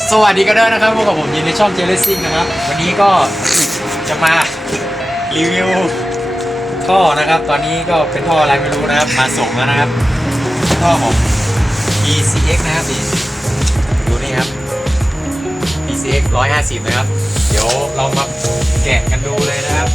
สวัสดีกันด้วยนะครับพบกับผมยินในช่องเจเลซิ่งนะครับ วันนี้ก็จะมารีวิวท่อนะครับ ตอนนี้ก็เป็นท่ออะไรไม่รู้นะครับ มาส่งแล้วนะครับ ท่อของ PCX นะครับนี่ดูนี่ครับ PCX 150 นะครับ เดี๋ยวเรามาแกะกันดูเลยนะครับ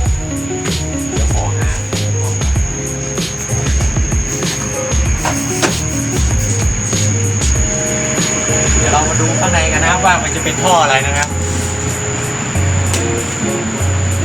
จะเป็นท่ออะไรนะครับ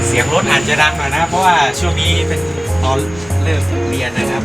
เสียงรถอาจจะดังหน่อยนะ เพราะว่าช่วงนี้เป็นตอนเลิกเรียนนะครับ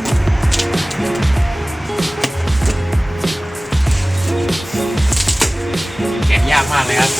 แกะยากมากเลยครับ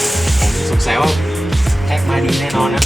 ผมสงสัยว่าแท็กมาดีแน่นอนนะ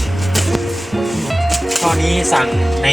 ท่อนี้สั่งใน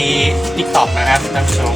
t ิ k t o k นะครับท่านผู้ชม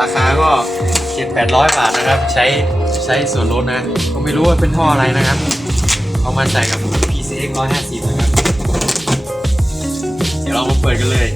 ราคาก็ จ็ดแปดร้อยบาทนะครับ ใช้ใช้ส่วนลดนะก็ไม่รู้ว่าเป็นท่ออะไรนะครับ เอามาใส่กับ PCX 150 นะครับ เดี๋ยวเรามาเปิดกันเลย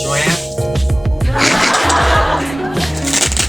ช่วยครับ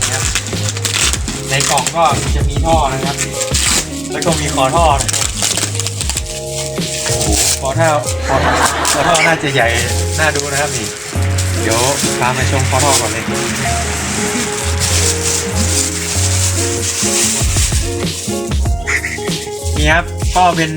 ครับในกล่องก็จะมีท่อนะครับ แล้วก็มีคอท่อนะครับโอ้โหคอท่อคอคอท่อน่าจะใหญ่น่าดูนะครับนี่เดี๋ยวพามาชมคอท่อก่อนเลย นี่ครับก็เป็น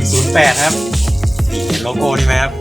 1108ครับนี่เห็นโลโก้นี่ไหมครับ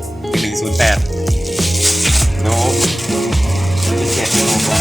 1108โน้จะเขียนโลโก้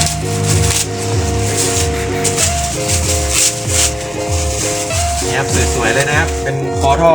นี่ครับสวยๆเลยนะครับ เป็นคอท่อ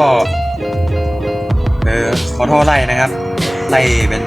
เออคอท่อไล่นะครับ ไล่เป็น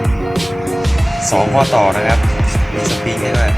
สองข้อต่อนะครับมีสปริงให้ด้วย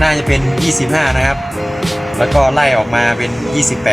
น่าจะเป็น 25 นะครับ แล้วก็ไล่ออกมาเป็น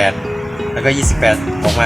28 แล้วก็ 28 ออกมา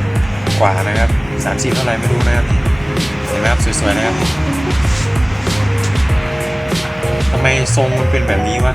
30 กว่านะครับ 30 เท่าไหร่ไม่รู้นะครับ เห็นไหมครับสวยๆนะครับทำไมทรงมันเป็นแบบนี้วะ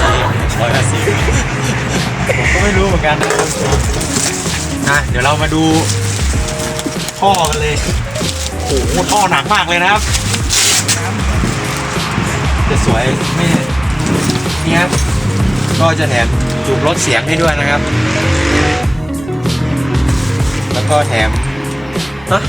สี่ร้อยห้าสิบผมก็ไม่รู้เหมือนกันนะครับนะเดี๋ยวเรามาดูท่อกันเลยโอ้โหท่อหนักมากเลยนะครับจะสวยไม่นี่ครับ ก็จะแถมจุกลดเสียงให้ด้วยนะครับ แล้วก็แถมฮะ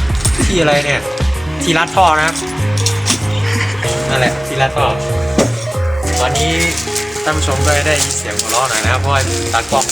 ที่อะไรเนี่ย ที่รัดท่อนะครับนั่นแหละที่รัดท่อตอนนี้ท่านผู้ชมก็ได้ยินเสียงหัวเราะหน่อยนะครับเพราะตากล้อง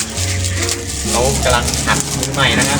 เขากำลังหัดมือใหม่นะครับ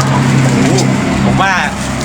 โอ้โหผมว่า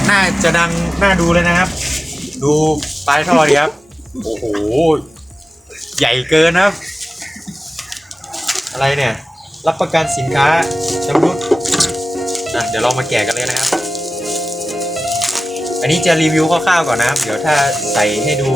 น่าจะดังน่าดูเลยนะครับ ดูปลายท่อดีครับ โอ้โห ใหญ่เกินนะครับ อะไรเนี่ย รับประกันสินค้าชำรุดนะเดี๋ยวเรามาแกะกันเลยนะครับ อันนี้จะรีวิวคร่าวๆก่อนนะครับ เดี๋ยวถ้าใส่ให้ดู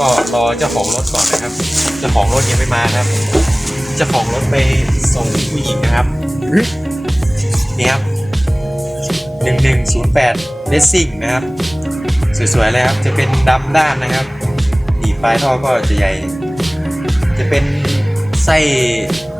ก็รอเจ้าของรถก่อนนะครับ เจ้าของรถยังไม่มาครับ เจ้าของรถไปส่งผู้หญิงนะครับนี่ครับ1108 Racing นะครับ สวยๆเลยครับ จะเป็นดำด้านนะครับดีปลายท่อก็จะใหญ่ จะเป็น ไส้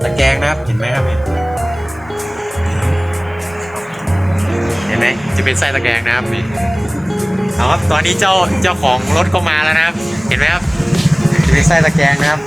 ตะแกรงนะครับ เห็นไหมครับเนี่ยเห็นไหมจะเป็นไส้ตะแกรงนะครับนี่เอาครับตอนนี้เจ้าเจ้าของรถก็มาแล้วนะครับ เห็นไหมครับจะเป็นไส้ตะแกรงนะครับ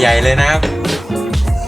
ใหญ่ๆเลยนะครับ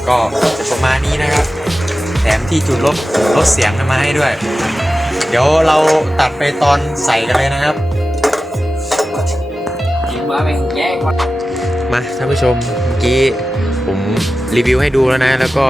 ก็จะประมาณนี้นะครับ แถมที่จุดลดลดเสียงมาให้ด้วย เดี๋ยวเราตัดไปตอนใส่กันเลยนะครับยิงมาเป็นแย่กว่า มาท่านผู้ชมเมื่อกี้ผมรีวิวให้ดูแล้วนะ แล้วก็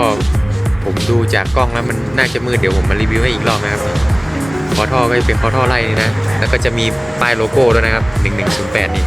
ผมดูจากกล้องแล้วมันน่าจะมืดเดี๋ยวผมมารีวิวให้อีกรอบนะครับคอท่อก็จะเป็นคอท่อไล่นี่นะ แล้วก็จะมีป้ายโลโก้ด้วยนะครับ 1108 นี่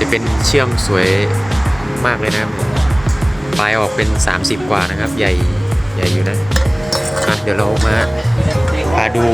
จะเป็นเชื่อมสวยมากเลยนะครับปลายออกเป็น 30 กว่านะครับ ใหญ่ใหญ่อยู่นะอะเดี๋ยวเรามาพาดู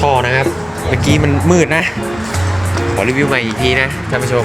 ท่อนะครับ เมื่อกี้มันมืดนะ ขอรีวิวใหม่อีกทีนะท่านผู้ชม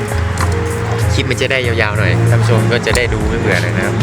คลิปมันจะได้ยาวๆหน่อยท่านผู้ชมก็จะได้ดูไม่เบื่อเลยนะครับ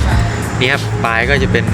นี่ครับปลายก็จะเป็น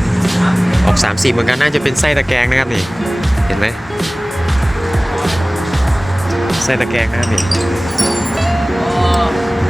ออก30เหมือนกันน่าจะเป็นไส้ตะแกรงนะครับนี่เห็นไหมไส้ตะแกรงนะครับนี่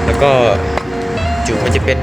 แล้วก็จุดมันจะเป็น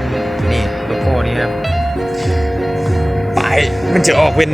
นี่โลโก้นี่ครับปลายมันจะออกเป็น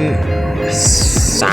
3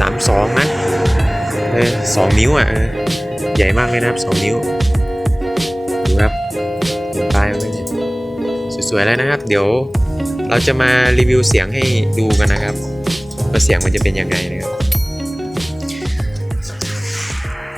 3 2นะเออสองนิ้วอะเออใหญ่มากเลยนะครับสองนิ้ว ครับปลายไปเนี่ยสวยๆแล้วนะครับ เดี๋ยวเราจะมารีวิวเสียงให้ดูกันนะครับว่าเสียงมันจะเป็นยังไงนะครับ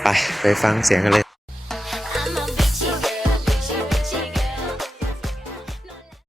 ไปไปฟังเสียงกันเลย